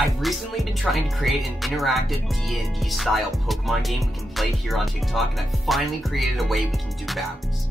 I've recently been trying to create an interactive D&D style Pokemon game we can play here on TikTok, and I've finally created a way we can do battles.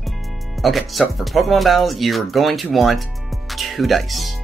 Okay, so for Pokemon battles, you're going to want two dice.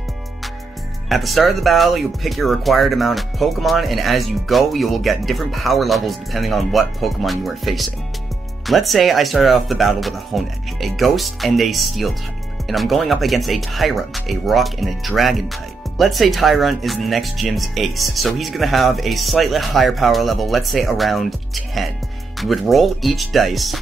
At the start of the battle, you'll pick your required amount of Pokemon, and as you go, you will get different power levels depending on what Pokemon you are facing. Let's say I started off the battle with a Honedge, a Ghost, and a Steel type, and I'm going up against a Tyrunt, a Rock, and a Dragon type. Let's say Tyrunt is the next gym's ace, so he's gonna have a slightly higher power level, let's say around 10. You would roll each dice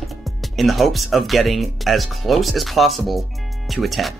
in the hopes of getting as close as possible to a 10.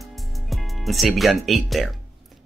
Let's say we got an 8 there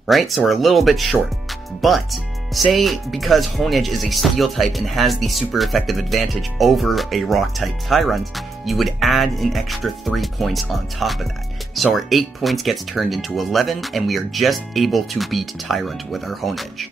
right? So we're a little bit short. But, say because Honedge is a steel type and has the super effective advantage over a rock type Tyrunt, you would add an extra 3 points on top of that. So our 8 points gets turned into 11, and we are just able to beat Tyrunt with our Honedge.